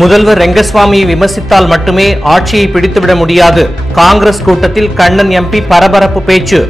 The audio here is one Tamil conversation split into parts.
முதல்வர் ரெங்கஸ்வாமியை விமர்சித்தால் மட்டுமே ஆட்சியை பிடித்துவிட முடியாது. காங்கிரஸ் கூட்டத்தில் கண்ணன் எம்பி பரபரப்பு பேச்சு.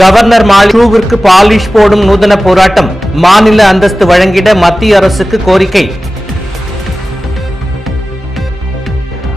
கவர்னர் மாலிவிற்கு பாலிஷ் போடும் நூதன போராட்டம் மாநில அந்தஸ்து வழங்கிட மத்திய அரசுக்கு கோரிக்கை.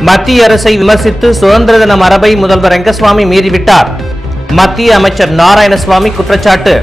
மத்திய அரசை விமர்சித்து சுதந்திர தின மரபை முதல்வர் ரெங்கஸ்வாமி மீறிவிட்டார். மத்திய அமைச்சர் நாராயணசுவாமி குற்றச்சாட்டு.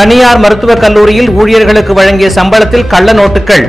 தனியார் மருத்துவக் கல்லூரியில் ஊழியர்களுக்கு வழங்கிய சம்பளத்தில் கள்ள நோட்டுகள்.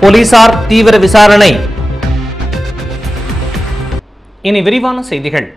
போலீசார் தீவிர விசாரணை. இனி விரிவான செய்திகள்.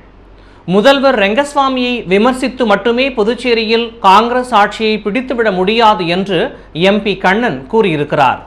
முதல்வர் ரெங்கஸ்வாமியை விமர்சித்து மட்டுமே புதுச்சேரியில் காங்கிரஸ் ஆட்சியை பிடித்துவிட முடியாது என்று எம்பி கண்ணன் கூறியிருக்கிறார்.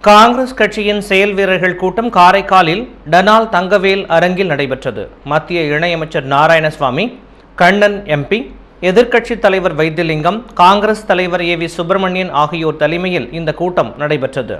காங்கிரஸ் கட்சியின் செயல் வீரர்கள் கூட்டம் காரைக்காலில் டனால் தங்கவேல் அரங்கில் நடைபெற்றது. மத்திய இணையமைச்சர் நாராயணசுவாமி கண்ணன் எம்பி எதிர்க்கட்சித் தலைவர் வைத்தியலிங்கம் காங்கிரஸ் தலைவர் ஏ வி சுப்பிரமணியன் ஆகியோர் தலைமையில் இந்த கூட்டம் நடைபெற்றது.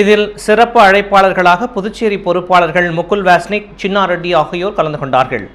இதில் சிறப்பு அழைப்பாளர்களாக புதுச்சேரி பொறுப்பாளர்கள் முகுல் வாஸ்னிக் சின்னாரெட்டி ஆகியோர் கலந்து கொண்டார்கள்.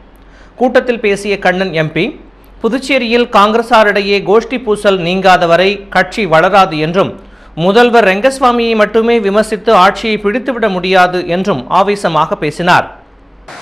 கூட்டத்தில் பேசிய கண்ணன் எம்பி புதுச்சேரியில் காங்கிரசாரிடையே கோஷ்டி பூசல் நீங்காத வரை கட்சி வளராது என்றும் முதல்வர் ரெங்கஸ்வாமியை மட்டுமே விமர்சித்து ஆட்சியை பிடித்துவிட முடியாது என்றும் ஆவேசமாக பேசினார்.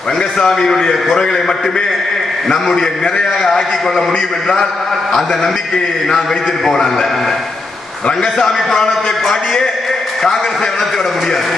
ரங்கசாமியுடைய குறைகளை மட்டுமே நம்முடைய நிறையாக ஆக்கிக் கொள்ள முடியும் என்றால் அந்த நம்பிக்கையை நான் வைத்திருப்பவன் அல்ல ரங்கசாமி புராணத்தை பாடியே காங்கிரஸை நடத்தி விட முடியாது.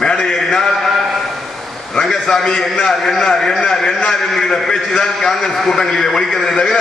மேடை ஏறினால் ரங்கசாமி என்னார் என்னார் என்னார் என்னார் என்கிற பேச்சுதான் காங்கிரஸ் கூட்டங்களில் ஒழிக்கிறது தவிர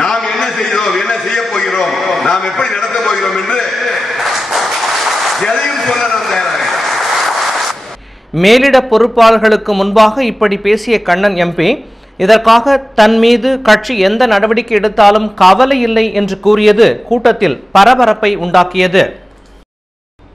நாம் என்ன செய்கிறோம் என்ன செய்ய போகிறோம் நாம் எப்படி நடத்த போகிறோம் என்று எதையும் சொல்ல நாம் தயாராக இல்லை. மேலிட பொறுப்பாளர்களுக்கு முன்பாக இப்படி பேசிய கண்ணன் எம்பி இதற்காக தன் மீது கட்சி எந்த நடவடிக்கை எடுத்தாலும் கவலை இல்லை என்று கூறியது கூட்டத்தில் பரபரப்பை உண்டாக்கியது.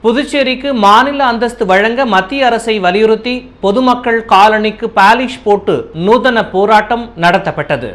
புதுச்சேரிக்கு மாநில அந்தஸ்து வழங்க மத்திய அரசை வலியுறுத்தி பொதுமக்கள் காலனிக்கு பாலிஷ் போட்டு நூதன போராட்டம் நடத்தப்பட்டது.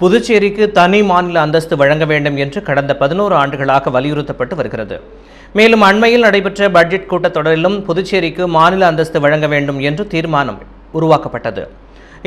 புதுச்சேரிக்கு தனி மாநில அந்தஸ்து வழங்க வேண்டும் என்று கடந்த பதினோரு ஆண்டுகளாக வலியுறுத்தப்பட்டு வருகிறது. மேலும் அண்மையில் நடைபெற்ற பட்ஜெட் கூட்டத்தொடரிலும் புதுச்சேரிக்கு மாநில அந்தஸ்து வழங்க வேண்டும் என்று தீர்மானம் உருவாக்கப்பட்டது.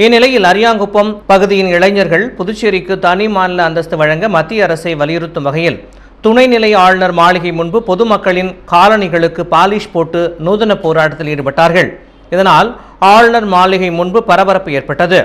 இந்நிலையில் அரியாங்குப்பம் பகுதியின் இளைஞர்கள் புதுச்சேரிக்கு தனி மாநில அந்தஸ்து வழங்க மத்திய அரசை வலியுறுத்தும் வகையில் துணைநிலை ஆளுநர் மாளிகை முன்பு பொதுமக்களின் காலணிகளுக்கு பாலிஷ் போட்டு நூதன போராட்டத்தில் ஈடுபட்டார்கள். இதனால் ஆளுநர் மாளிகை முன்பு பரபரப்பு ஏற்பட்டது.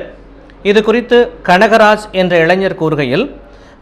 இது குறித்து கனகராஜ் என்ற இளைஞர் கூறுகையில்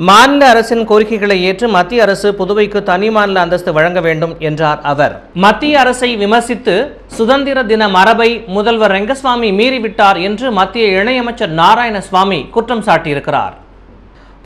மாநில அரசின் கோரிக்கைகளை ஏற்று மத்திய அரசு புதுவைக்கு தனி மாநில அந்தஸ்து வழங்க வேண்டும் என்றார் அவர். மத்திய அரசை விமர்சித்து சுதந்திர தின மரபை முதல்வர் ரெங்கசுவாமி மீறிவிட்டார் என்று மத்திய இணையமைச்சர் நாராயணசுவாமி குற்றம் சாட்டியிருக்கிறார்.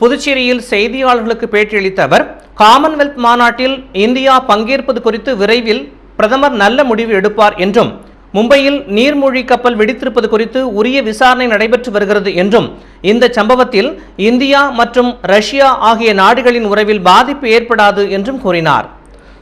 புதுச்சேரியில் செய்தியாளர்களுக்கு பேட்டியளித்த அவர் காமன்வெல்த் மாநாட்டில் இந்தியா பங்கேற்பது குறித்து விரைவில் பிரதமர் நல்ல முடிவு எடுப்பார் என்றும் மும்பையில் நீர்மூழ்கி கப்பல் வெடித்திருப்பது குறித்து உரிய விசாரணை நடைபெற்று வருகிறது என்றும் இந்த சம்பவத்தில் இந்தியா மற்றும் ரஷ்யா ஆகிய நாடுகளின் உறவில் பாதிப்பு ஏற்படாது என்றும் கூறினார்.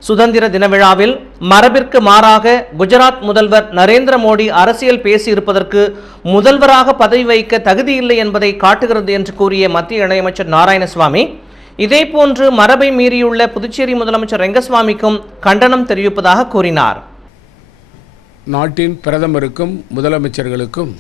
சுதந்திர தின விழாவில் மரபிற்கு மாறாக குஜராத் முதல்வர் நரேந்திர மோடி அரசியல் பேசியிருப்பதற்கு முதல்வராக பதவி வைக்க தகுதியில்லை என்பதை காட்டுகிறது என்று கூறிய மத்திய இணையமைச்சர் நாராயணசுவாமி இதேபோன்று மரபை மீறியுள்ள புதுச்சேரி முதலமைச்சர் ரெங்கசுவாமிக்கும் கண்டனம் தெரிவிப்பதாக கூறினார். நாட்டின் பிரதமருக்கும் முதலமைச்சர்களுக்கும்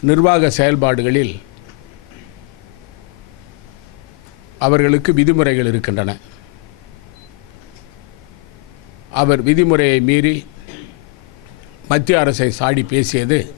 நிர்வாக செயல்பாடுகளில் அவர்களுக்கு விதிமுறைகள் இருக்கின்றன. அவர் விதிமுறையை மீறி மத்திய அரசை சாடி பேசியது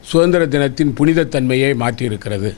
சுதந்திர தினத்தின் புனிதத்தன்மையை மாற்றியிருக்கிறது.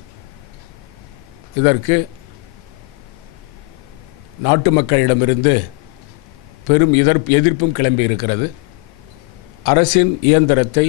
இதற்கு நாட்டு மக்களிடமிருந்து பெரும் எதிர்ப்பு எதிர்ப்பும் கிளம்பி இருக்கிறது. அரசின் இயந்திரத்தை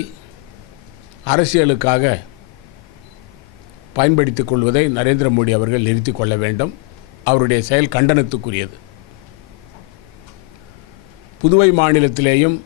அரசியலுக்காக பயன்படுத்திக் கொள்வதை நரேந்திர மோடி அவர்கள் நிறுத்திக் கொள்ள வேண்டும். அவருடைய செயல் கண்டனத்துக்குரியது. புதுவை மாநிலத்திலேயும்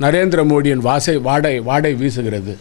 நரேந்திர மோடியின் வாசை வாடை வாடை வீசுகிறது.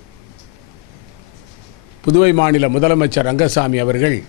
புதுவை மாநில முதலமைச்சர் ரங்கசாமி அவர்கள்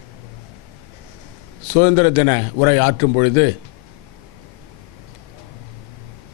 சுதந்திர தின உரை ஆற்றும் பொழுது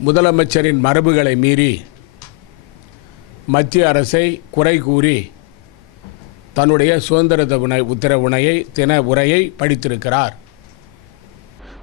முதலமைச்சரின் மரபுகளை மீறி மத்திய அரசை குறை கூறி தன்னுடைய சுதந்திர உணை உத்தரவுணையை தின உரையை படித்திருக்கிறார்.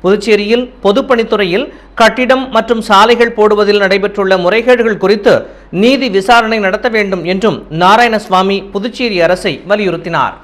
புதுச்சேரியில் பொதுப்பணித்துறையில் கட்டிடம் மற்றும் சாலைகள் போடுவதில் நடைபெற்றுள்ள முறைகேடுகள் குறித்து நீதி விசாரணை நடத்த வேண்டும் என்றும் நாராயணசுவாமி புதுச்சேரி அரசை வலியுறுத்தினார்.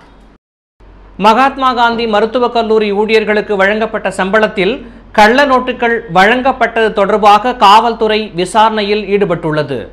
மகாத்மா காந்தி மருத்துவக் கல்லூரி ஊழியர்களுக்கு வழங்கப்பட்ட சம்பளத்தில் கள்ள நோட்டுகள் வழங்கப்பட்டது தொடர்பாக காவல்துறை விசாரணையில் ஈடுபட்டுள்ளது.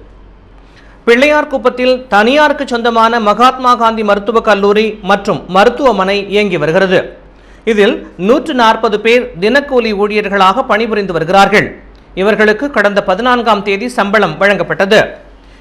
பிள்ளையார்குப்பத்தில் தனியாருக்கு சொந்தமான மகாத்மா காந்தி மருத்துவக் கல்லூரி மற்றும் மருத்துவமனை இயங்கி வருகிறது. இதில் நூற்று நாற்பது பேர் தினக்கூலி ஊழியர்களாக பணிபுரிந்து வருகிறார்கள். இவர்களுக்கு கடந்த பதினான்காம் தேதி சம்பளம் வழங்கப்பட்டது.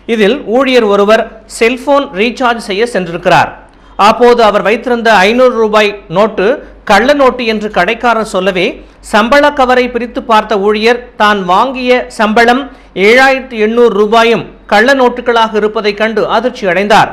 இதில் ஊழியர் ஒருவர் செல்போன் ரீசார்ஜ் செய்ய சென்றிருக்கிறார். அப்போது அவர் வைத்திருந்த ஐநூறு ரூபாய் நோட்டு கள்ள நோட்டு என்று கடைக்காரர் சொல்லவே சம்பள கவரை பிரித்து பார்த்த ஊழியர் தான் வாங்கிய சம்பளம் ஏழாயிரத்தி எண்ணூறு ரூபாயும் கள்ள நோட்டுகளாக இருப்பதைக் கண்டு அதிர்ச்சி அடைந்தார்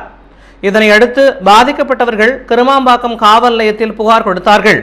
இதனை அடுத்து பாதிக்கப்பட்டவர்கள் கிருமாம்பாக்கம் காவல் நிலையத்தில் புகார் கொடுத்தார்கள்.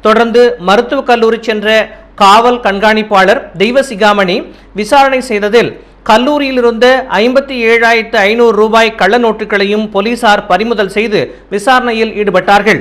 தொடர்ந்து மருத்துவக் கல்லூரி சென்ற காவல் கண்காணிப்பாளர் தெய்வ சிகாமணி விசாரணை செய்ததில் கல்லூரியில் இருந்த ஐம்பத்தி ஏழாயிரத்து ஐநூறு ரூபாய் கள்ள நோட்டுகளையும் போலீசார் பறிமுதல் செய்து விசாரணையில் ஈடுபட்டார்கள்.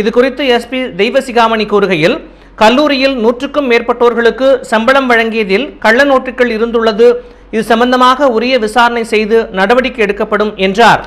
இது குறித்து எஸ்பி தெய்வசிகாமணி கூறுகையில் கல்லூரியில் நூற்றுக்கும் மேற்பட்டோர்களுக்கு சம்பளம் வழங்கியதில் கள்ள நோட்டுகள் இருந்துள்ளது இது சம்பந்தமாக உரிய விசாரணை செய்து நடவடிக்கை எடுக்கப்படும் என்றார்.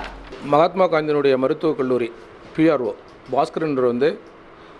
மகாத்மா காந்தியினுடைய மருத்துவக் கல்லூரி பிஆர்ஓ பாஸ்கரன் வந்து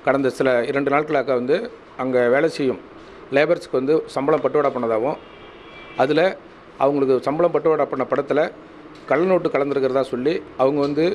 கடந்த சில இரண்டு நாட்களாக வந்து அங்கே வேலை செய்யும் லேபர்ஸ்க்கு வந்து சம்பளம் பட்டுவிட பண்ணதாகவும் அதில் அவங்களுக்கு சம்பளம் பட்டுவாடா பண்ண படத்தில் கள்ளநோட்டு கலந்துருக்கிறதா சொல்லி அவங்க வந்து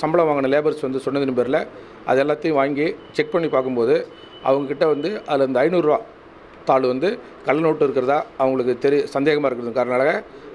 சம்பளம் வாங்கின லேபர்ஸ் வந்து சொன்னதின் பேரில் அது எல்லாத்தையும் வாங்கி செக் பண்ணி பார்க்கும்போது அவங்கக்கிட்ட வந்து அதில் இந்த ஐநூறுரூவா தாள் வந்து கள்ள நோட்டு இருக்கிறதா அவங்களுக்கு தெரி சந்தேகமாக இருக்கிறது காரணமாக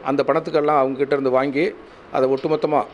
அந்த பணத்துக்கெல்லாம் அவங்கக்கிட்ட இருந்து வாங்கி அதை ஒட்டுமொத்தமாக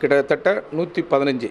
கிட்டத்தட்ட நூற்றி பதினஞ்சு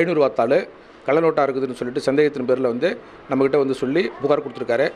ஐநூறுரூவா தாள் கள்ளநோட்டாக இருக்குதுன்னு சொல்லிட்டு சந்தேகத்தின் பேரில் வந்து நம்மக்கிட்ட வந்து சொல்லி புகார் கொடுத்துருக்காரு.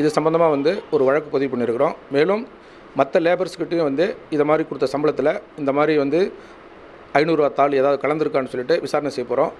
இது சம்மந்தமாக வந்து ஒரு வழக்கு பதிவு பண்ணியிருக்கிறோம். மேலும் மற்ற லேபர்ஸ்கிட்டையும் வந்து இதை மாதிரி கொடுத்த சம்பளத்தில் இந்த மாதிரி வந்து ஐநூறுரூவா தாள் ஏதாவது கலந்துருக்கான்னு சொல்லிட்டு விசாரணை செய்ய போகிறோம்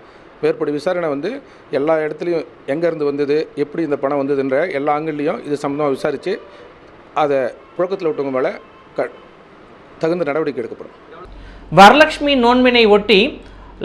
மேற்படி விசாரணை வந்து எல்லா இடத்துலையும் எங்கேருந்து வந்தது எப்படி இந்த பணம் வந்ததுன்ற எல்லா ஆங்கிள்லேயும் இது சம்மந்தமாக விசாரித்து அதை புழக்கத்தில் விட்டவங்க மேலே க தகுந்த நடவடிக்கை எடுக்கப்படும். வரலட்சுமி நோன்பினை ஒட்டி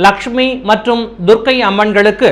லக்ஷ்மி மற்றும் துர்க்கை அம்மன்களுக்கு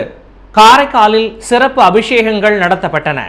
காரைக்காலில் சிறப்பு அபிஷேகங்கள் நடத்தப்பட்டன.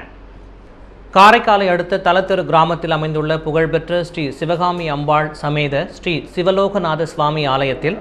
காரைக்காலை அடுத்த தலத்தெரு கிராமத்தில் அமைந்துள்ள புகழ்பெற்ற ஸ்ரீ சிவகாமி அம்பாள் சமேத ஸ்ரீ சிவலோகநாத சுவாமி ஆலயத்தில்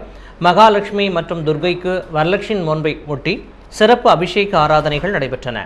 மகாலட்சுமி மற்றும் துர்க்கைக்கு வரலட்சுமி நோன்பை ஒட்டி சிறப்பு அபிஷேக ஆராதனைகள் நடைபெற்றன.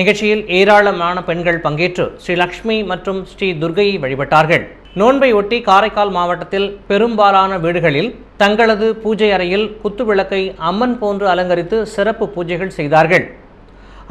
நிகழ்ச்சியில் ஏராளமான பெண்கள் பங்கேற்று ஸ்ரீ லக்ஷ்மி மற்றும் ஸ்ரீ துர்க்கையை வழிபட்டார்கள். நோன்பை ஒட்டி காரைக்கால் மாவட்டத்தில் பெரும்பாலான வீடுகளில் தங்களது பூஜை அறையில் குத்துவிளக்கை அம்மன் போன்று அலங்கரித்து சிறப்பு பூஜைகள் செய்தார்கள்.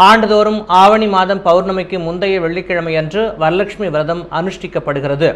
ஆண்டுதோறும் ஆவணி மாதம் பௌர்ணமிக்கு முந்தைய வெள்ளிக்கிழமையன்று வரலட்சுமி விரதம் அனுஷ்டிக்கப்படுகிறது.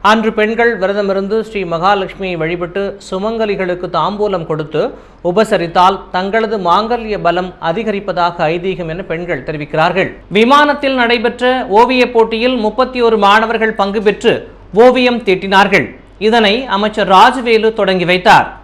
அன்று பெண்கள் விரதமிருந்து ஸ்ரீ மகாலட்சுமியை வழிபட்டு சுமங்கலிகளுக்கு தாம்பூலம் கொடுத்து உபசரித்தால் தங்களது மாங்கல்ய பலம் அதிகரிப்பதாக ஐதீகம் என பெண்கள் தெரிவிக்கிறார்கள். விமானத்தில் நடைபெற்ற ஓவியப் போட்டியில் முப்பத்தி ஒரு மாணவர்கள் பங்கு பெற்று ஓவியம் தீட்டினார்கள். இதனை அமைச்சர் ராஜவேலு தொடங்கி வைத்தார்.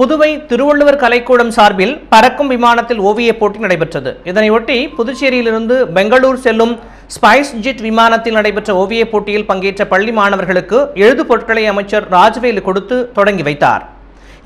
புதுவை திருவள்ளுவர் கலைக்கூடம் சார்பில் பறக்கும் விமானத்தில் ஓவியப் போட்டி நடைபெற்றது. இதனையொட்டி புதுச்சேரியிலிருந்து பெங்களூர் செல்லும் ஸ்பைஸ் ஜெட் விமானத்தில் நடைபெற்ற ஓவியப் போட்டியில் பங்கேற்ற பள்ளி மாணவர்களுக்கு எழுது பொருட்களை அமைச்சர் ராஜவேலு கொடுத்து தொடங்கி வைத்தார்.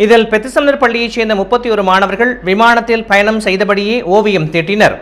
இதில் பெத்திசம்னர் பள்ளியைச் சேர்ந்த முப்பத்தி ஒரு மாணவர்கள் விமானத்தில் பயணம் செய்தபடியே ஓவியம் தீட்டினர்.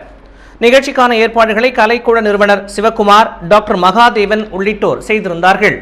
நிகழ்ச்சிக்கான ஏற்பாடுகளை கலைக்கூட நிறுவனர் சிவகுமார் டாக்டர் மகாதேவன் உள்ளிட்டோர் செய்திருந்தார்கள்.